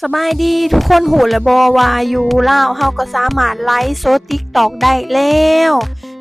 สบายดีทุกคนหูและบอวาอยู่ลาเฮาก็สามารถไลฟ์โซติ๊กตอกได้แล้ว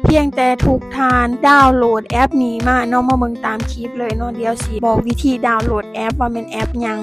เพียงแต่ทุกทานดาวน์โหลดแอปนี้มาเนาะมาเบิ่งตามคลิปเลยเนาะเดียวสิบอกวิธีดาวน์โหลดแอปว่าเป็นแอปหยัง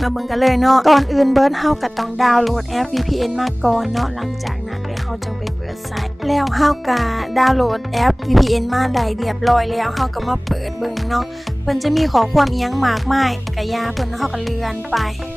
มาเบิ่งกันเลยเนาะก่อนอื่นเบิร์ดเฮาก็ต้องดาวน์โหลดแอป VPN มาก่อนเนาะหลังจากนั้นเลยเฮาจึงไปเปิดไซต์แล้วเฮาก็ดาวน์โหลดแอป VPN มาได้เรียบร้อยแล้วเฮาก็มาเปิดเบิ่งเนาะ เพิ่นจะมีขอความอียงมากมายกะยาเพิ่นเฮาก็เลื่อนไป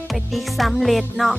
ไปติ๊กสำเร็จเนาะ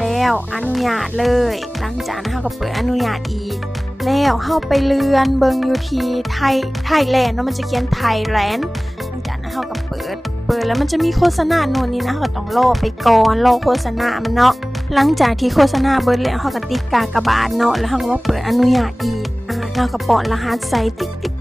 แล้วอนุญาตเลย หลังจากนั้นเฮาก็เปิดอนุญาตอีก แล้วเฮาไปเลื่อนเบิงอยู่ที่ไทยไทยแลนด์เนาะมันจะเขียนไทยแลนด์หลังจากนั้นเฮาก็เปิด เปิดแล้วมันจะมีโฆษณาโน่นนี่นะเฮาก็ต้องรอไปก่อนรอโฆษณามันเนาะหลังจากที่โฆษณาเบิดแล้วเฮาก็ติ๊กกากบาทเนาะแล้วเฮาก็มาเปิดอนุญาตอีกอ่าแล้วก็ปอนรหัสใส่ติ๊กติ๊ก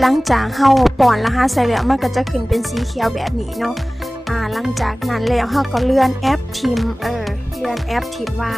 หลังจากเฮาป้อนรหัสใส่แล้วมันก็จะขึ้นเป็นสีเขียวแบบนี้เนาะอ่าหลังจากนั้นแล้วเฮาก็เลื่อนแอปทิมเออเลื่อนแอปทิมว่า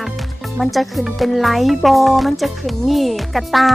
มันจะขึ้นเป็นไลท์บอมันจะขึ้นมีกระตา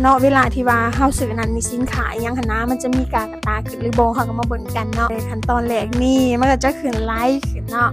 เนาะเวลาที่ว่าเฮาซื้อนั้นมีสินค้าอิหยังหันนะมันจะมีกากระตาขึ้นหรือบ่เฮาก็มาเบิ่งกันเนาะในขั้นตอนแรกนี่มันก็จะขึ้นไลท์ขึ้นเนาะ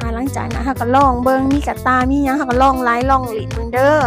อ่าหลังจากนั้นเฮาก็ลองเบิ่งมีกระตามีหยังเฮาก็ลองไลท์ลองหลินเบิ่งเด้อ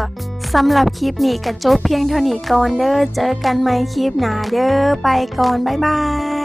สำหรับคลิปนี้ก็จบเพียงเท่านี้ก่อนเด้อ เจอกันใหม่คลิปหน้าเด้อ ไปก่อน บ๊ายบาย